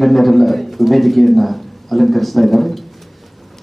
ಗಣ್ಯರೆಲ್ಲ ವೇದಿಕೆಯನ್ನ ಅಲಂಕರಿಸ್ತಾ ಇದ್ದಾರೆ.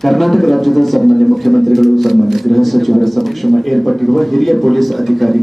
ಕರ್ನಾಟಕ ರಾಜ್ಯದ ಸನ್ಮಾನ್ಯ ಮುಖ್ಯಮಂತ್ರಿಗಳು, ಸನ್ಮಾನ್ಯ ಗೃಹ ಸಚಿವರ ಸಮಕ್ಷಮ ಏರ್ಪಟ್ಟಿರುವ ಹಿರಿಯ ಪೊಲೀಸ್ ಅಧಿಕಾರಿ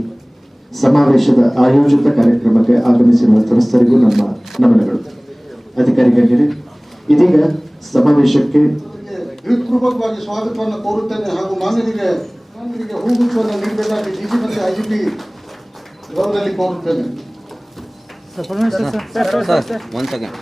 ಸಮಾವೇಶದ ಆಯೋಜಿತ ಕಾರ್ಯಕ್ರಮಕ್ಕೆ ಆಗಮಿಸಿರುವ ಸದಸ್ಯರಿಗೂ ನಮ್ಮ ನಮನಗಳು. ಅಧಿಕಾರಿ ಇದೀಗ ಸಮಾವೇಶಕ್ಕೆ ಹೃತ್ಪೂರ್ವಕವಾಗಿ ಸ್ವಾಗತವನ್ನು ಕೋರುತ್ತೇನೆ ಹಾಗೂ ಮಾನ್ಯರಿಗೆ ಮಾನ್ಯರಿಗೆ ಹೂಗುಚ್ಛವನ್ನು ನೀಡಬೇಕಾಗಿ ಡಿಜಿ ಮತ್ತು ಐಜಿಪಿ ಗೌರವದಲ್ಲಿ ಕೋರುತ್ತೇನೆ sir one second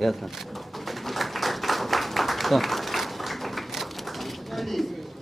yes sir sir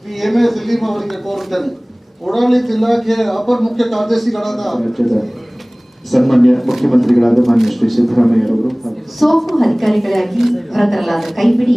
Shri M A Salim ಅವರಿಗೆ ಕೋರುತ್ತೇನೆ ಓಡಾಡಳಿತ ಇಲಾಖೆಯ ಅಪರ ಮುಖ್ಯ ಕಾರ್ಯದರ್ಶಿಗಳಾದ ರಾಜ್ಯದ ಸನ್ಮಾನ್ಯ ಮುಖ್ಯಮಂತ್ರಿಗಳಾದ ಮಾನ್ಯ ಶ್ರೀ ಸಿದ್ದರಾಮಯ್ಯರವರು ಹಾಗೂ ಸೋಫು ಅಧಿಕಾರಿಗಳಾಗಿ ಹೊರತರಲಾದ ಕೈಪಿಡಿ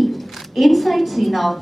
inside in of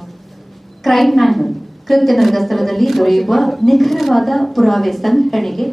crime manual ಕೃತ್ಯ ನಡೆದ ಸ್ಥಳದಲ್ಲಿ ದೊರೆಯುವ ನಿಖರವಾದ ಪುರಾವೆ ಸಂಗ್ರಹಣೆಗೆ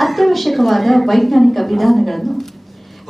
ಅತ್ಯವಶ್ಯಕವಾದ ವೈಜ್ಞಾನಿಕ ವಿಧಾನಗಳನ್ನು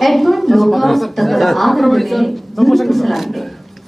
ಎಡ್ವರ್ಡ್ ಲೋಕಾಸ್ ತತ್ವದ ಆಧಾರದ ಮೇಲೆ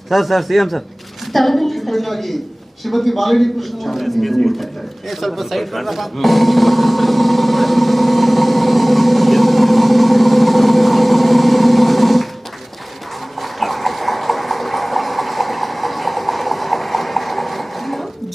sir sir C M sir. ಸ್ಥಳದಲ್ಲಿ ಶ್ರೀಮತಿ ಬಾಲಿನಿ ಕೃಷ್ಣ ಅವರಿಗೆ ಚಾಲನೆಯನ್ನು ನೀಡ್ತಾ ಇದ್ದಾರೆ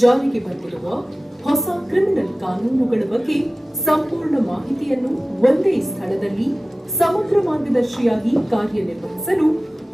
ಜಾರಿಗೆ ಬಂದಿರುವ ಹೊಸ ಕ್ರಿಮಿನಲ್ ಕಾನೂನುಗಳ ಬಗ್ಗೆ ಸಂಪೂರ್ಣ ಮಾಹಿತಿಯನ್ನು ಒಂದೇ ಸ್ಥಳದಲ್ಲಿ ಸಮಗ್ರ ಮಾರ್ಗದರ್ಶಿಯಾಗಿ ಕಾರ್ಯನಿರ್ವಹಿಸಲು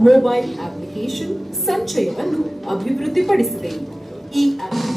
ಮೊಬೈಲ್ ಅಪ್ಲಿಕೇಶನ್ ಸಂಚಯವನ್ನು ಅಭಿವೃದ್ಧಿಪಡಿಸಿದೆ. ಈ ಆಪ್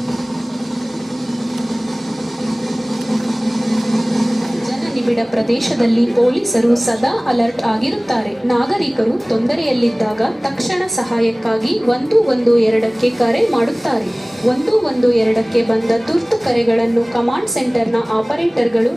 ಜನನಿಬಿಡ ಪ್ರದೇಶದಲ್ಲಿ ಪೊಲೀಸರು ಸದಾ ಅಲರ್ಟ್ ಆಗಿರುತ್ತಾರೆ. ನಾಗರಿಕರು ತೊಂದರೆಯಲ್ಲಿದ್ದಾಗ ತಕ್ಷಣ ಸಹಾಯಕ್ಕಾಗಿ ಒಂದು ಒಂದು ಎರಡಕ್ಕೆ ಕರೆ ಮಾಡುತ್ತಾರೆ. ಒಂದು ಒಂದು ಎರಡಕ್ಕೆ ಬಂದ ತುರ್ತು ಕರೆಗಳನ್ನು ಕಮಾಂಡ್ ಸೆಂಟರ್ನ ಆಪರೇಟರ್ಗಳು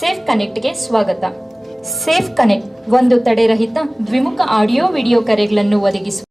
ಸೇಫ್ ಕನೆಕ್ಟ್ಗೆ ಸ್ವಾಗತ. ಸೇಫ್ ಕನೆಕ್ಟ್ ಒಂದು ತಡೆರಹಿತ ದ್ವಿಮುಖ ಆಡಿಯೋ ವಿಡಿಯೋ ಕರೆಗಳನ್ನು ಒದಗಿಸುವ